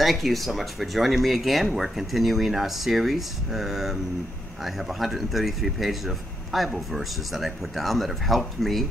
thank you so much for joining me again. We're continuing our series. Um, I have 133 pages of Bible verses that I put down that have helped me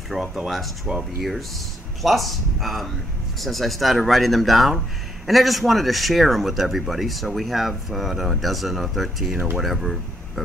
throughout the last 12 years plus um, since I started writing them down. And I just wanted to share them with everybody. So we have uh, know, a dozen or 13 or whatever uh,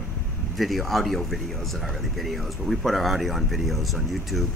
video, audio videos that aren't really videos, but we put our audio on videos on YouTube.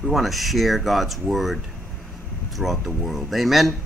We want to share God's Word throughout the world. Amen.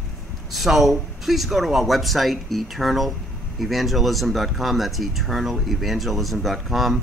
So please go to our website, eternalevangelism.com. That's eternalevangelism.com.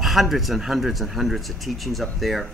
Hundreds and hundreds and hundreds of teachings up there.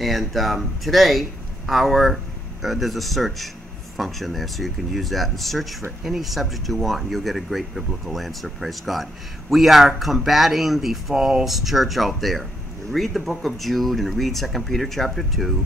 And um, today, our uh, there's a search function there, so you can use that and search for any subject you want, and you'll get a great biblical answer. Praise God. We are combating the false church out there. Read the book of Jude and read Second Peter chapter two.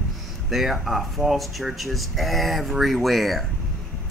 There are false churches everywhere.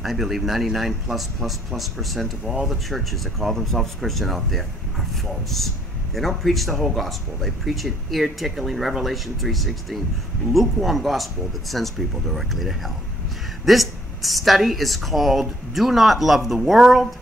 I believe 99 plus plus plus percent of all the churches that call themselves Christian out there are false. They don't preach the whole gospel. They preach an ear-tickling Revelation 3:16 lukewarm gospel that sends people directly to hell. This study is called Do Not Love the World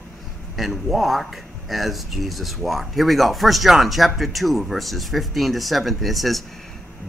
and Walk as Jesus walked. Here we go. 1 John chapter 2 verses 15 to 17. It says,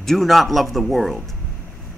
"Do not love the world,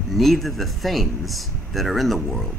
neither the things that are in the world.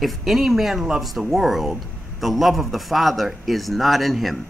If any man loves the world, the love of the Father is not in him."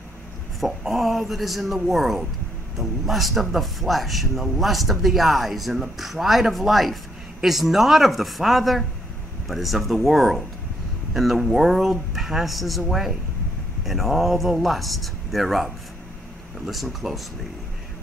For all that is in the world, the lust of the flesh and the lust of the eyes and the pride of life, is not of the Father, but is of the world. And the world passes away, and all the lust thereof. But listen closely.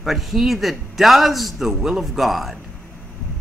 But he that does the will of God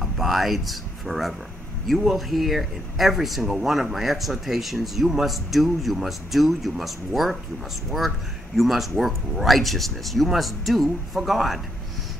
abides forever. You will hear in every single one of my exhortations, you must do, you must do, you must work, you must work, you must work righteousness. You must do for God.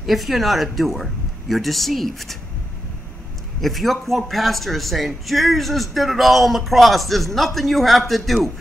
If you're not a doer, you're deceived. If your quote pastor is saying, Jesus did it all on the cross, there's nothing you have to do,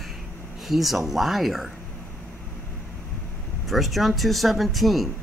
he's a liar. 1 John 2 17.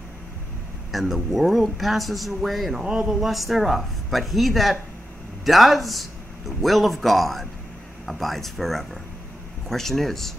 And the world passes away and all the lust thereof. But he that does the will of God abides forever. The question is,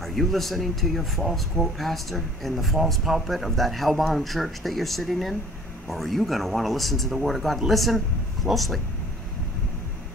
are you listening to your false quote pastor in the false pulpit of that hellbound church that you're sitting in? Or are you going to want to listen to the Word of God? Listen closely.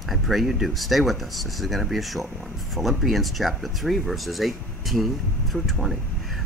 I pray you do. Stay with us. This is going to be a short one. Philippians chapter 3, verses 18 through 20.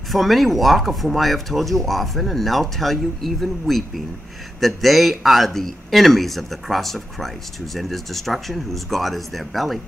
For many walk, of whom I have told you often, and now tell you even weeping, that they are the enemies of the cross of Christ, whose end is destruction, whose God is their belly,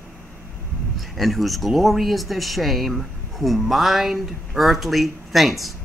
and whose glory is their shame, who mind earthly things.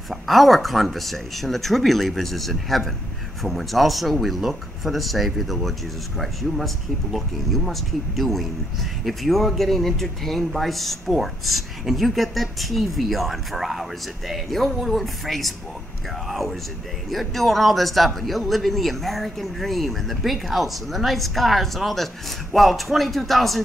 For our conversation, the true believers is in heaven, from whence also we look for the Savior, the Lord Jesus Christ. You must keep looking. You must keep doing. If you're getting entertained by sports and you get that TV on for hours a day, and you're doing Facebook hours a day, and you're doing all this stuff, and you're living the American dream, and the big house, and the nice cars, and all this, while 22,000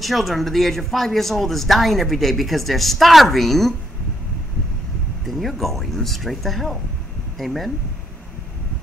children under the age of five years old is dying every day because they're starving, then you're going straight to hell. Amen?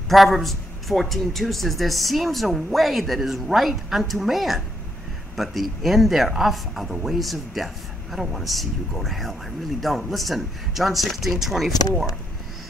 Proverbs 14.2 says, There seems a way that is right unto man, but the end thereof are the ways of death. I don't want to see you go to hell. I really don't. Listen, John 16.24.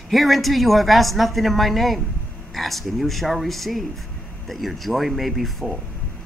Hereunto you have asked nothing in my name. Ask and you shall receive, that your joy may be full.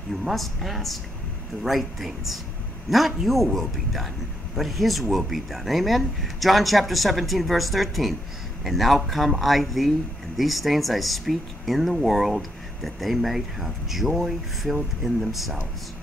You must ask the right things. Not your will be done, but his will be done. Amen? John chapter 17, verse 13. And now come I thee, and these things I speak in the world, that they might have joy filled in themselves.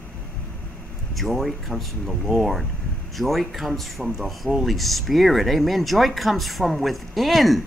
Joy comes from the Lord. Joy comes from the Holy Spirit. Amen. Joy comes from within,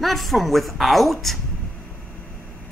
not from without.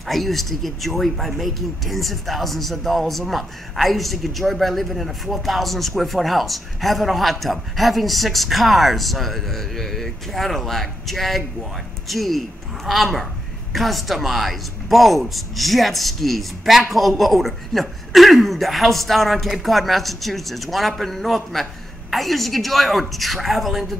I used to get joy by making tens of thousands of dollars a month. I used to get joy by living in a 4,000 square foot house, having a hot tub, having six cars uh, uh, Cadillac, Jaguar, Jeep, Hummer, customized boats, jet skis, backhoe loader. You know, the house down on Cape Cod, Massachusetts, one up in North Ma- I used to get joy or traveling to,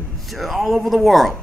to all over the world.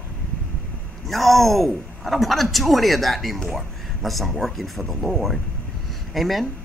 No, I don't want to do any of that anymore unless I'm working for the Lord. Amen.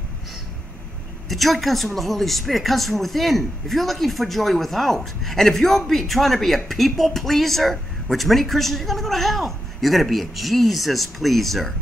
The joy comes from the Holy Spirit. It comes from within. If you're looking for joy without, and if you're be, trying to be a people pleaser, which many Christians are going to go to hell, you're going to be a Jesus pleaser.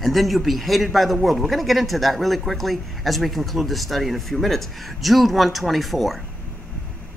And then you'll be hated by the world. We're going to get into that really quickly as we conclude the study in a few minutes. Jude 124.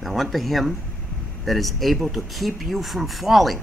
Now unto him that is able to keep you from falling.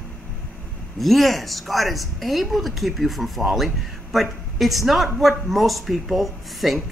Yes, God is able to keep you from falling, but it's not what most people think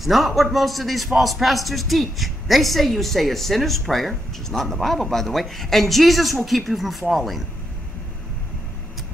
it's not what most of these false pastors teach. They say you say a sinner's prayer, which is not in the Bible, by the way, and Jesus will keep you from falling.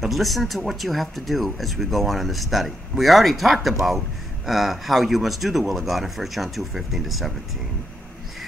But listen to what you have to do as we go on in the study. We already talked about uh, how you must do the will of God in 1 John 2 15 to 17.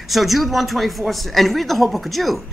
So Jude 124, and read the whole book of Jude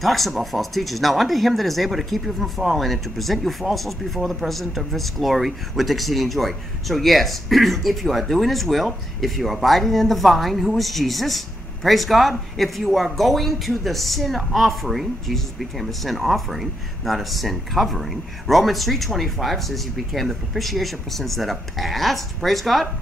talks about false teachers. Now, unto him that is able to keep you from falling and to present you faultless before the presence of his glory with exceeding joy. So, yes, if you are doing his will, if you are abiding in the vine, who is Jesus, praise God. If you are going to the sin offering, Jesus became a sin offering, not a sin covering. Romans 3.25 says he became the propitiation for sins that are past, praise God.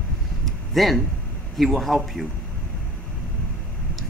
Then he will help you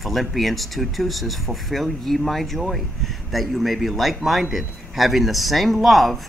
Philippians 2 2 says, Fulfill ye my joy, that you may be like minded, having the same love,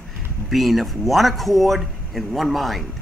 being of one accord and one mind.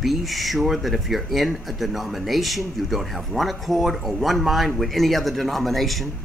Be sure that if you're in a denomination, you don't have one accord or one mind with any other denomination.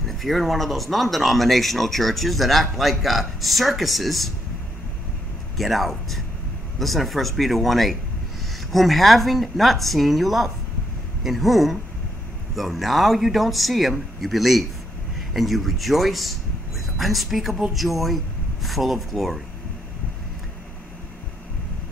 And if you're in one of those non denominational churches that act like uh, circuses, get out. Listen to 1 Peter 1 8. Whom having not seen you love, in whom Though now you don't see him, you believe, and you rejoice with unspeakable joy, full of glory.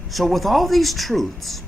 So, with all these truths,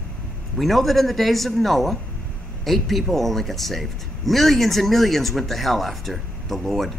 we know that in the days of Noah, eight people only got saved. Millions and millions went to hell after the Lord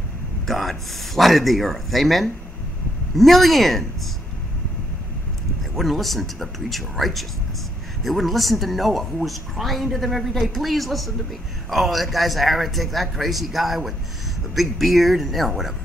God flooded the earth. Amen? Millions! They wouldn't listen to the preacher of righteousness. They wouldn't listen to Noah, who was crying to them every day, please listen to me. Oh, that guy's a heretic, that crazy guy with a big beard, and you know, whatever.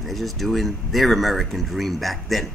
They're just doing their American dream back then.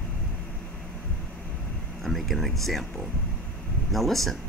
I'm making an example. Now listen.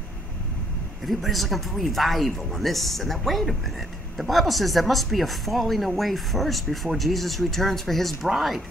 Everybody's looking for revival and this and that. Wait a minute. The Bible says there must be a falling away first before Jesus returns for his bride.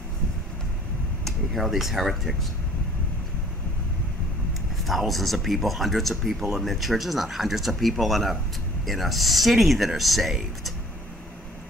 You hear all these heretics thousands of people, hundreds of people in the churches, not hundreds of people in a in a city that are saved.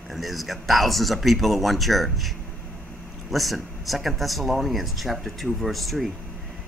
And there's got thousands of people in one church. Listen, Second Thessalonians chapter 2, verse 3.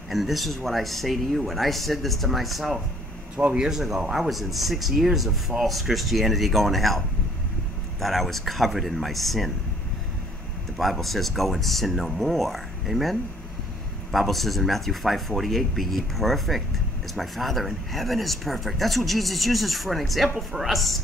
And this is what I say to you. And I said this to myself 12 years ago. I was in six years of false Christianity going to hell. That I was covered in my sin. The Bible says, go and sin no more. Amen? Bible says in Matthew 5:48, "Be ye perfect, as my Father in heaven is perfect." That's what Jesus uses for an example for us.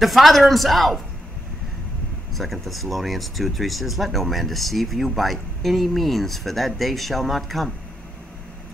The Father himself. 2 Thessalonians 2 3 says, Let no man deceive you by any means, for that day shall not come,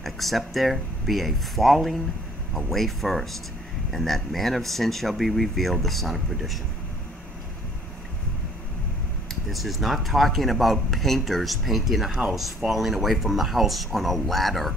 except there be a falling away first, and that man of sin shall be revealed, the son of perdition. This is not talking about painters painting a house, falling away from the house on a ladder.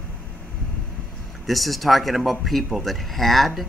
This is talking about people that had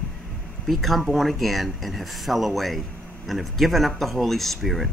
become born again and have fell away and have given up the Holy Spirit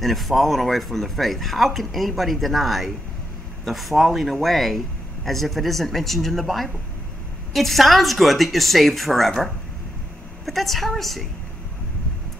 and have fallen away from the faith. How can anybody deny the falling away as if it isn't mentioned in the Bible? It sounds good that you're saved forever, but that's heresy.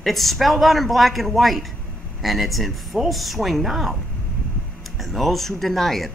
It's spelled out in black and white and it's in full swing now. And those who deny it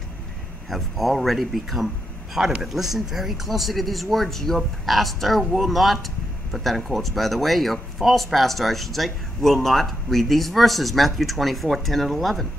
have already become part of it. Listen very closely to these words. Your pastor will not, put that in quotes by the way, your false pastor, I should say, will not read these verses Matthew 24, 10 and 11.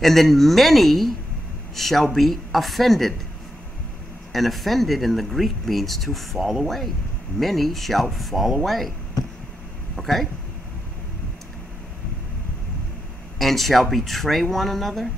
And then many shall be offended. And offended in the Greek means to fall away. Many shall fall away. Okay? And shall betray one another,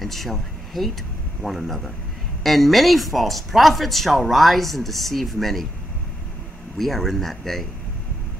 and shall hate one another. And many false prophets shall rise and deceive many. We are in that day.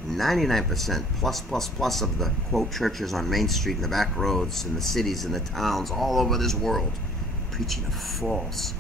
99% plus plus plus of the quote churches on Main Street and the back roads in the cities and the towns all over this world preaching a false,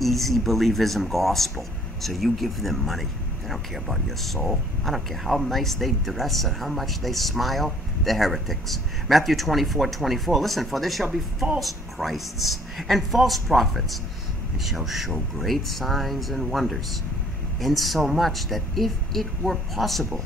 easy believism gospel. So you give them money. They don't care about your soul. I don't care how nice they dress and how much they smile. They're heretics. Matthew 24 24. Listen, for there shall be false Christs and false prophets, and shall show great signs and wonders, insomuch that if it were possible,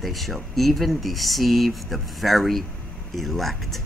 they shall even deceive the very elect.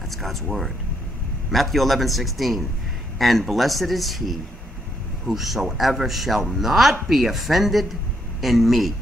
That's God's word. Matthew 11 16. And blessed is he whosoever shall not be offended in me,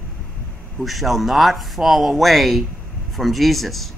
who shall not fall away from Jesus.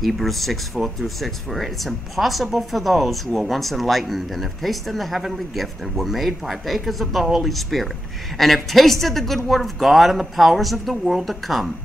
Hebrews 6 4 through 6. For it's impossible for those who were once enlightened and have tasted the heavenly gift and were made partakers of the Holy Spirit and have tasted the good word of God and the powers of the world to come,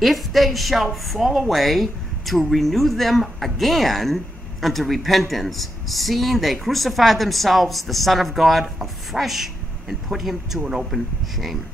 if they shall fall away, to renew them again unto repentance, seeing they crucified themselves, the Son of God, afresh, and put him to an open shame.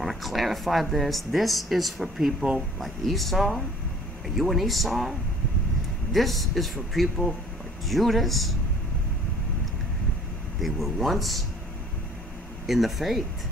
I want to clarify this. This is for people like Esau. Are you an Esau? This is for people like Judas. They were once in the faith.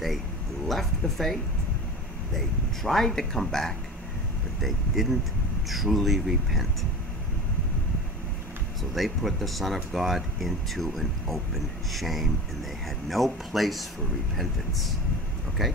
They left the faith. They tried to come back, but they didn't truly repent. So they put the Son of God into an open shame, and they had no place for repentance. Okay?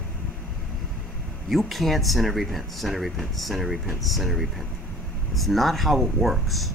You can't sin and repent, sin and repent, sin and repent, sin and repent. It's not how it works.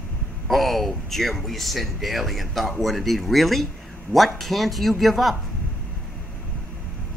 Oh, Jim, we sin daily in thought, word, and deed. Really? What can't you give up?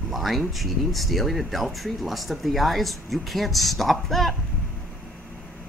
Lying, cheating, stealing, adultery, lust of the eyes? You can't stop that?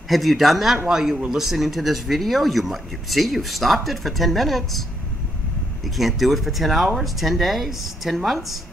Have you done that while you were listening to this video? You might you, see you've stopped it for 10 minutes. You can't do it for 10 hours, 10 days, 10 months,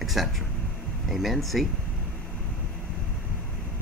etc. Amen. See?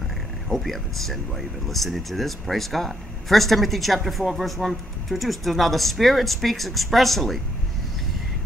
I hope you haven't sinned while you've been listening to this. Praise God. 1 Timothy chapter 4 verse 1 through 2. Now the Spirit speaks expressly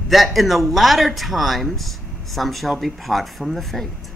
that in the latter times some shall depart from the faith.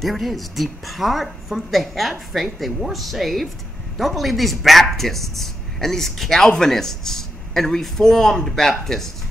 There it is. Depart from they had faith, they were saved, don't believe these Baptists and these Calvinists and Reformed Baptists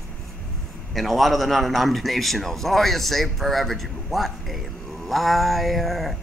and a lot of the non-denominationals. Oh, you're saved forever. What a liar.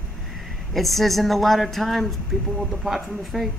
It says in the latter times, people will depart from the faith.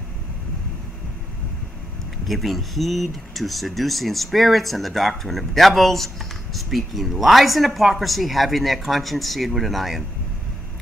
Giving heed to seducing spirits and the doctrine of devils, speaking lies and hypocrisy, having their conscience seared with an iron.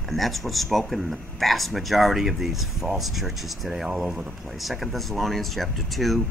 And that's what's spoken in the vast majority of these false churches today all over the place. Second Thessalonians chapter 2,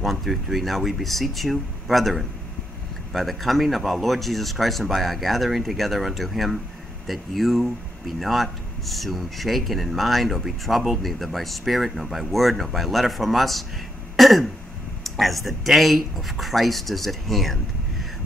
1 through 3. Now we beseech you, brethren, by the coming of our Lord Jesus Christ and by our gathering together unto him, that you be not soon shaken in mind or be troubled, neither by spirit, nor by word, nor by letter from us, as the day of Christ is at hand.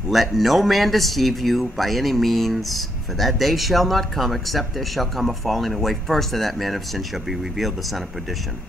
Let no man deceive you by any means, for that day shall not come, except there shall come a falling away first, and that man of sin shall be revealed, the son of perdition.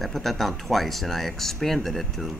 I put that down twice, and I expanded it to.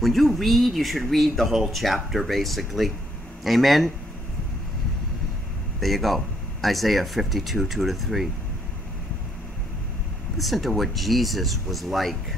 When you read, you should read the whole chapter, basically. Amen? There you go. Isaiah 52, 2 to 3. Listen to what Jesus was like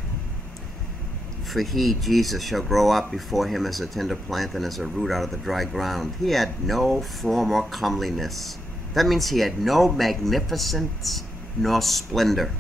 for he, Jesus, shall grow up before him as a tender plant and as a root out of the dry ground. He had no form or comeliness. That means he had no magnificence nor splendor.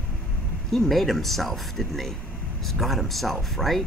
He made himself, didn't he? It's God himself, right?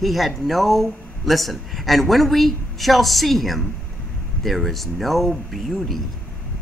He had no, listen, and when we shall see him, there is no beauty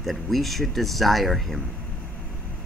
that we should desire him.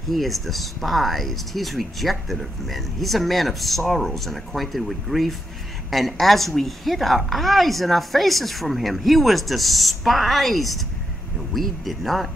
He is despised. He's rejected of men. He's a man of sorrows and acquainted with grief. And as we hid our eyes and our faces from him, he was despised, and we did not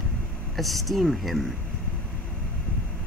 esteem him.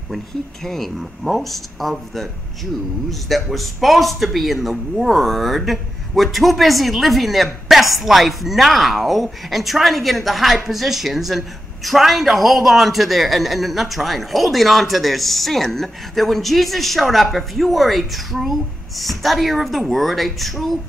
When he came, most of the Jews that were supposed to be in the Word were too busy living their best life now and trying to get into high positions and trying to hold on to their and, and not trying holding on to their sin that when jesus showed up if you were a true studier of the word a true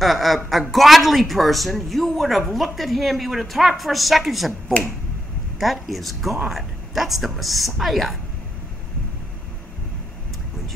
a, a, godly person you would have looked at him you would have talked for a second you said boom that is god. That's the messiah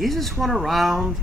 jesus went around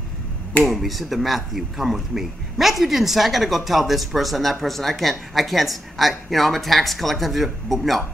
boom he said to matthew come with me Matthew didn't say I got to go tell this person, that person. I can't. I can't. I you know I'm a tax collector. Boom. No.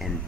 And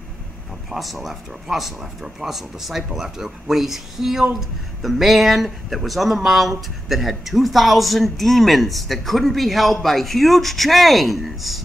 apostle after apostle after apostle, disciple after when he's healed the man that was on the mount that had two thousand demons that couldn't be held by huge chains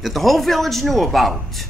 that the whole village knew about.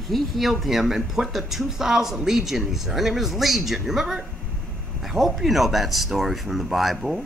He healed him and put the 2,000 legion, he said, Her name is Legion. You remember? I hope you know that story from the Bible.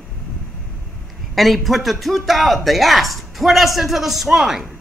And he put the 2,000, they asked, put us into the swine.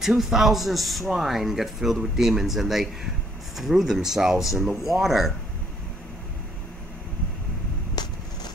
2,000 swine got filled with demons and they threw themselves in the water.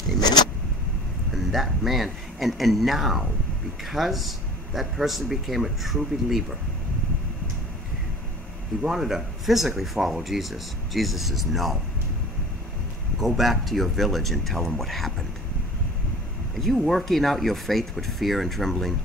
Amen. And that man, and, and now, because that person became a true believer, he wanted to physically follow Jesus. Jesus says, no. Go back to your village and tell them what happened. Are you working out your faith with fear and trembling?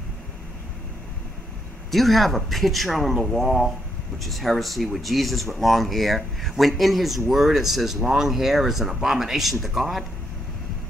Do you have a picture on the wall, which is heresy, with Jesus with long hair, when in his word it says long hair is an abomination to God?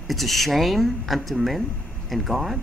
It's a shame unto men and God?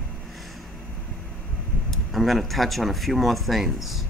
I'm going to touch on a few more things.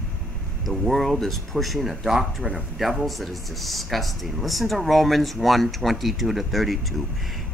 The world is pushing a doctrine of devils that is disgusting. Listen to Romans 1 22 to 32.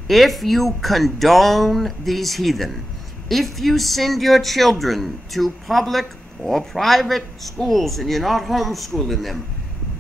If you condone these heathen, if you send your children to public or private schools and you're not homeschooling them,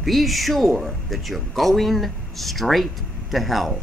be sure that you're going straight to hell.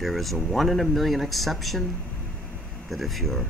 There is a one in a million exception that if you're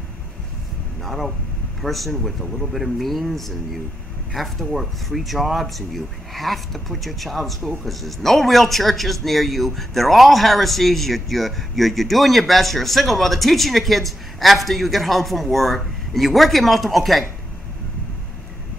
not a person with a little bit of means and you have to work three jobs and you have to put your child in school because there's no real churches near you. They're all heresies. You're, you're, you're, you're doing your best. You're a single mother teaching your kids after you get home from work and you're working multiple. Okay.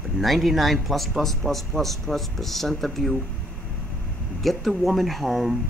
But 99 plus, plus, plus, plus, plus percent of you get the woman home.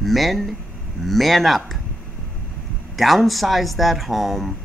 Men, man up. Downsize that home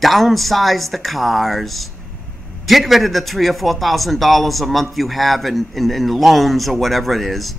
downsize the cars, get rid of the three or four thousand dollars a month you have in, in, in, loans or whatever it is,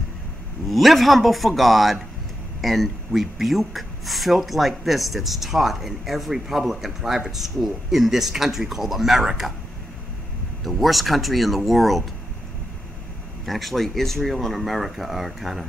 live humble for God, and rebuke filth like this that's taught in every public and private school in this country called America. The worst country in the world. Actually, Israel and America are kind of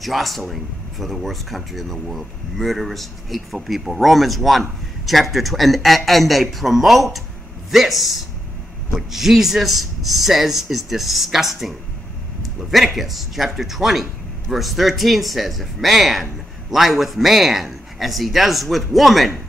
jostling for the worst country in the world. Murderous, hateful people. Romans 1 chapter 12, and, and they promote this, what Jesus says is disgusting. Leviticus chapter 20, verse 13 says, If man lie with man as he does with woman,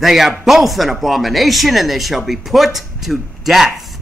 they are both an abomination and they shall be put to death.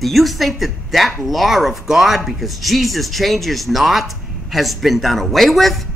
Do you think that that law of God, because Jesus changes not, has been done away with?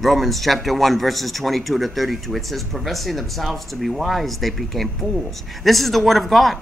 Romans chapter 1, verses 22 to 32. It says, Professing themselves to be wise, they became fools. This is the word of God.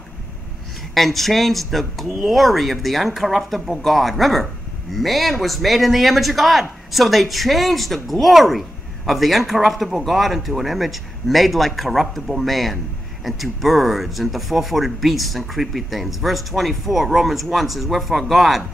And changed the glory of the uncorruptible God. Remember, man was made in the image of God. So they changed the glory of the uncorruptible God into an image made like corruptible man, and to birds, and to four footed beasts and creepy things. Verse 24, Romans 1 says, Wherefore God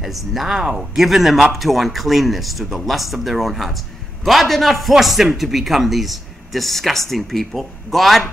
has now given them up to uncleanness through the lust of their own hearts God did not force them to become these disgusting people. God,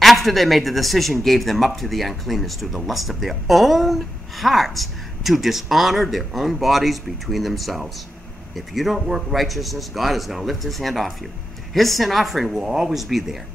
after they made the decision, gave them up to the uncleanness through the lust of their own hearts to dishonor their own bodies between themselves. If you don't work righteousness, God is going to lift his hand off you. His sin offering will always be there.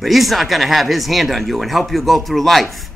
But he's not going to have his hand on you and help you go through life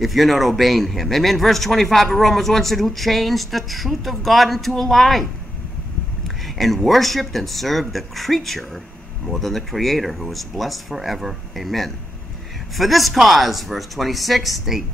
if you're not obeying him. Amen. Verse 25 of Romans 1 said, Who changed the truth of God into a lie and worshiped and served the creature more than the Creator, who is blessed forever. Amen. For this cause, verse 26, they,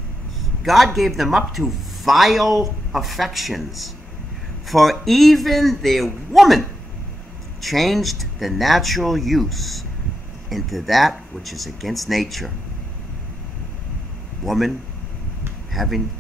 God gave them up to vile affections. For even their woman changed the natural use into that which is against nature. Woman having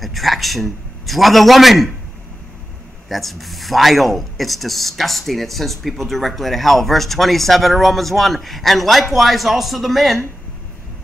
attraction to other women. That's vile. It's disgusting. It sends people directly to hell. Verse 27 of Romans 1 And likewise also the men,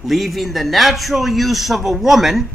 leaving the natural use of a woman,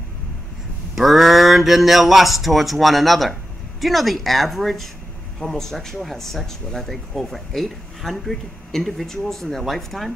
burned in their lust towards one another. Do you know the average homosexual has sex with, I think, over 800 individuals in their lifetime?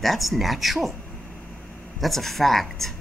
That's natural. That's a fact.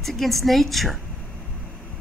It's against nature.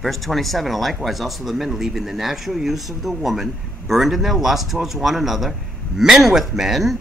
Verse 27 And likewise also the men, leaving the natural use of the woman, burned in their lust towards one another, men with men,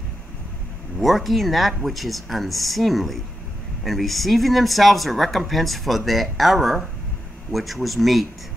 working that which is unseemly, and receiving themselves a recompense for their error, which was meet.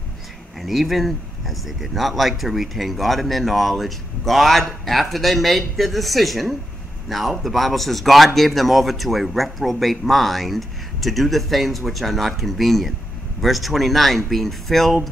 And even as they did not like to retain God in their knowledge, God, after they made the decision, now the Bible says God gave them over to a reprobate mind to do the things which are not convenient. Verse 29 being filled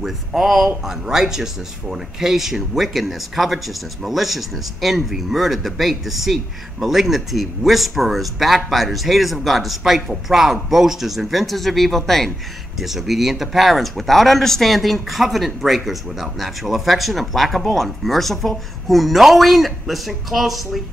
with all unrighteousness, fornication, wickedness, covetousness, maliciousness, envy, murder, debate, deceit, malignity, whisperers, backbiters, haters of God, despiteful, proud, boasters, inventors of evil things, disobedient to parents, without understanding, covenant breakers, without natural affection, implacable, unmerciful, who knowing, listen closely,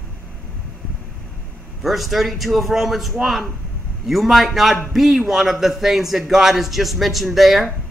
verse 32 of Romans 1, you might not be one of the things that God has just mentioned there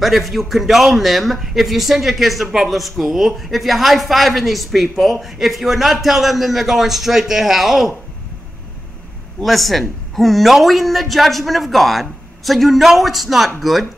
but if you condone them, if you send your kids to public school, if you're high fiving these people, if you're not telling them they're going straight to hell, listen, who knowing the judgment of God, so you know it's not good,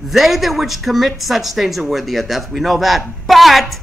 they that which commit such things are worthy of death, we know that, but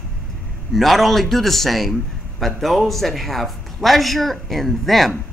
not only do the same, but those that have pleasure in them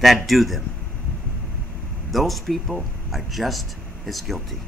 that do them. Those people are just as guilty.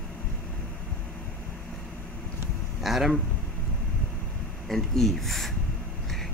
Adam and Eve.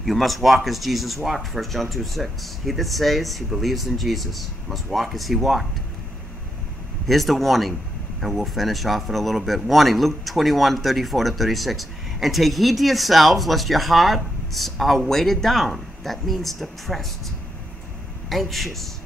You must walk as Jesus walked, 1 John 2 6. He that says he believes in Jesus must walk as he walked. Here's the warning, and we'll finish off in a little bit. Warning Luke 21 34 to 36. And take heed to yourselves, lest your hearts are weighted down. That means depressed, anxious,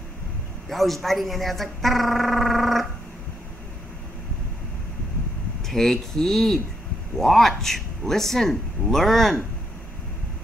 you're always biting your nails like. Take heed. Watch. Listen. Learn.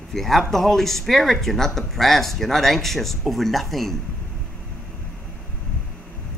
If you have the Holy Spirit, you're not depressed. You're not anxious over nothing.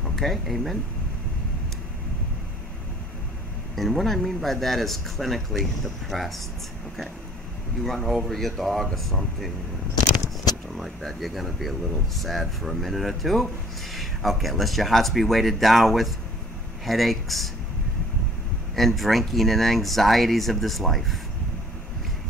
Okay? Amen? And what I mean by that is clinically depressed. Okay? You run over your dog or something, something like that, you're going to be a little sad for a minute or two. Okay, lest your hearts be weighted down with headaches and drinking and anxieties of this life.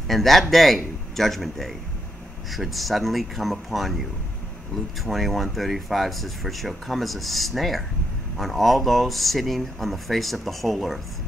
And that day, Judgment Day, should suddenly come upon you. Luke 21 35 says, For it shall come as a snare on all those sitting on the face of the whole earth.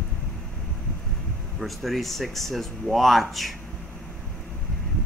Verse 36 says, Watch,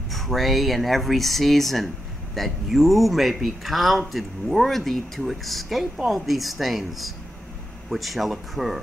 pray in every season that you may be counted worthy to escape all these things which shall occur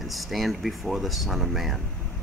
and stand before the Son of Man.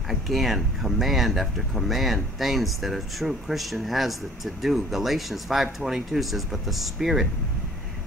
Again, command after command, things that a true Christian has to do. Galatians 5.22 says, But the Spirit,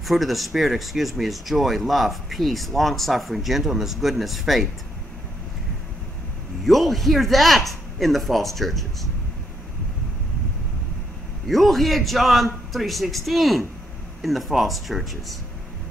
fruit of the Spirit, excuse me, is joy, love, peace, long-suffering, gentleness, goodness, faith. You'll hear that in the false churches. You'll hear John 3.16 in the false churches.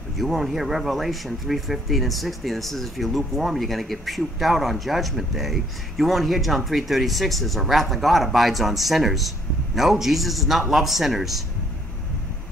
But you won't hear Revelation 3.15 and 16. This is if you're lukewarm, you're going to get puked out on Judgment Day. You won't hear John 3.36 as the wrath of God abides on sinners. No, Jesus does not love sinners.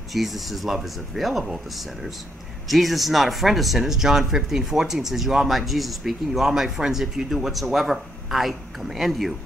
Jesus' love is available to sinners. Jesus is not a friend of sinners. John 15, 14 says, You are my, Jesus speaking, you are my friends if you do whatsoever I command you.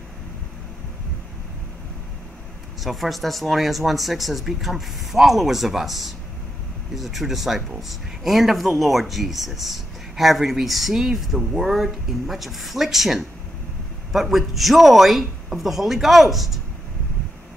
So 1 Thessalonians 1 6 says, Become followers of us. These are true disciples. And of the Lord Jesus, having received the word in much affliction, but with joy of the Holy Ghost.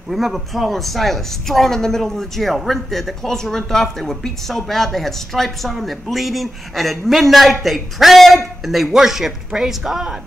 Remember Paul and Silas thrown in the middle of the jail. Rent, their, clothes were rent off. They were beat so bad they had stripes on them. They're bleeding. And at midnight they prayed and they worshipped. Praise God.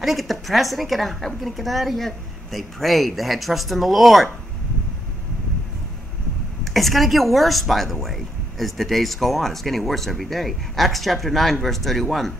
I didn't get depressed. I didn't get out. How are we going to get out of here? They prayed. They had trust in the Lord. It's going to get worse, by the way, as the days go on. It's getting worse every day. Acts chapter 9, verse 31.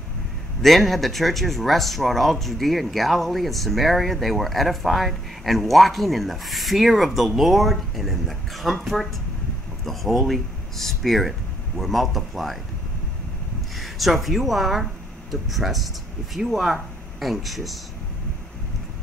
Then had the churches rest throughout all Judea and Galilee and Samaria. They were edified and walking in the fear of the Lord and in the comfort of the Holy Spirit. were multiplied. So if you are depressed, if you are anxious,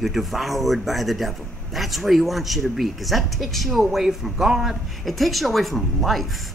you're devoured by the devil. That's where he wants you to be because that takes you away from God. It takes you away from life.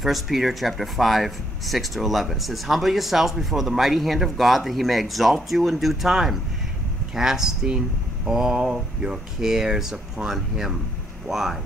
1 Peter chapter 5, 6 to 11. It says, Humble yourselves before the mighty hand of God that he may exalt you in due time, casting all your cares upon him. Why?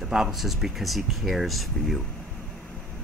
The Bible says, because he cares for you.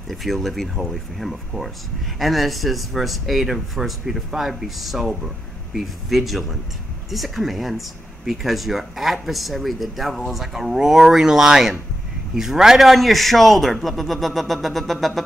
If you're living holy for him, of course. And then it says, verse 8 of 1 Peter 5, be sober, be vigilant. These are commands because your adversary, the devil, is like a roaring lion. He's right on your shoulder. Blah, blah, blah,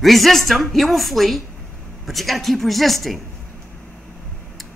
Resist him, he will flee, but you got to keep resisting.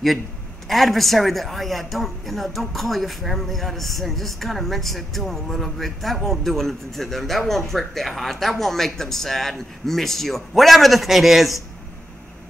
Your adversary that oh yeah don't you know don't call your family out of sin just kind of mention it to them a little bit that won't do anything to them that won't prick their heart that won't make them sad and miss you whatever the thing is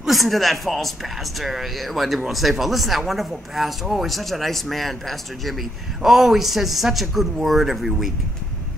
listen to that false pastor. Well everyone say false. Listen to that wonderful pastor. Oh he's such a nice man pastor jimmy. Oh he says such a good word every week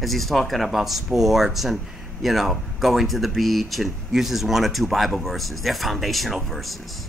as he's talking about sports and you know going to the beach and uses one or two bible verses. They're foundational verses.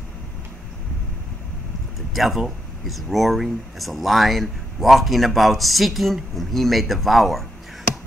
The devil is roaring as a lion, walking about, seeking whom he may devour,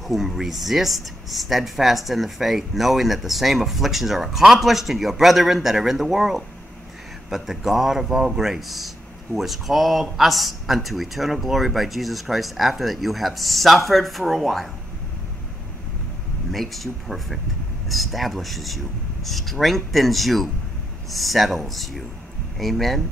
whom resist steadfast in the faith, knowing that the same afflictions are accomplished in your brethren that are in the world. But the God of all grace, who has called us unto eternal glory by Jesus Christ, after that you have suffered for a while, makes you perfect, establishes you, strengthens you, settles you. Amen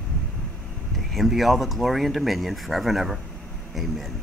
To him be all the glory and dominion forever and ever. Amen.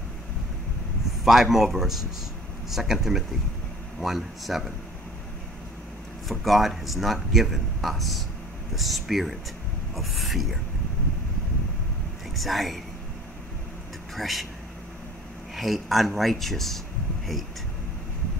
Five more verses. 2 Timothy 1 7. For God has not given us the spirit of fear, anxiety, depression, hate, unrighteous hate,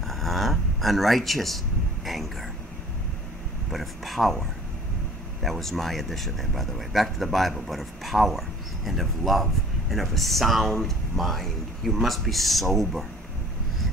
uh-huh, unrighteous anger, but of power that was my addition there, by the way. Back to the Bible, but of power and of love and of a sound mind. You must be sober.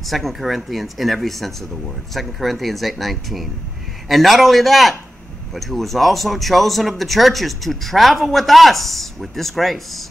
Second Corinthians, in every sense of the word. Second Corinthians 8.19. And not only that, but who was also chosen of the churches to travel with us with this grace,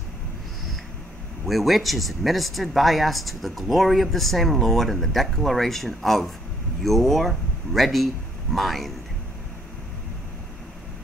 which is administered by us to the glory of the same Lord and the declaration of your ready mind.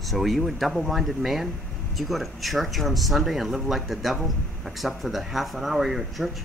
So are you a double-minded man? Do you go to church on Sunday and live like the devil, except for the half an hour you're at church?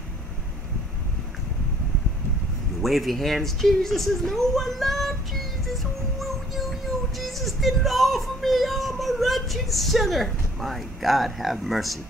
Wave your hands, Jesus is no one love Jesus. Ooh, you, you, Jesus did it all for me. I'm a wretched sinner. My God, have mercy.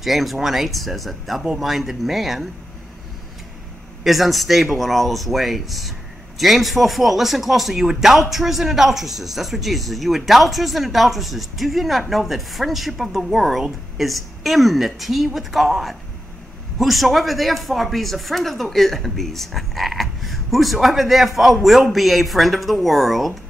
James 1 8 says, A double minded man is unstable in all his ways. James 4 4, listen closely. You adulterers and adulteresses. That's what Jesus says. You adulterers and adulteresses, do you not know that friendship of the world is enmity with God? Whosoever therefore be a friend of the eh, bees, whosoever therefore will be a friend of the world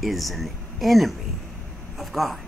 is an enemy of God.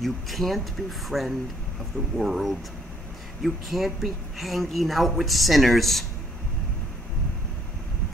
You can't be friend of the world. You can't be hanging out with sinners.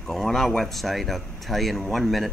Go on our website. I'll tell you in one minute.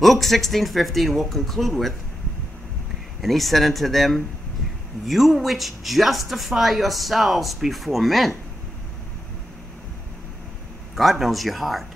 Luke 16 15, we'll conclude with. And he said unto them, You which justify yourselves before men. God knows your heart.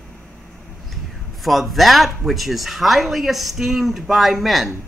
For that which is highly esteemed by men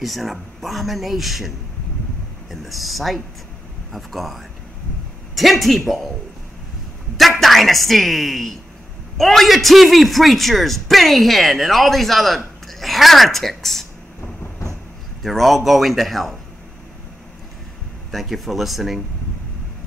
is an abomination in the sight of God. Tim Tebow Duck Dynasty! All your TV preachers, Benny Hinn, and all these other heretics, they're all going to hell. Thank you for listening.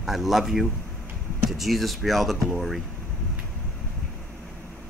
I love you. To Jesus be all the glory.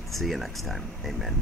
See you next time. Amen.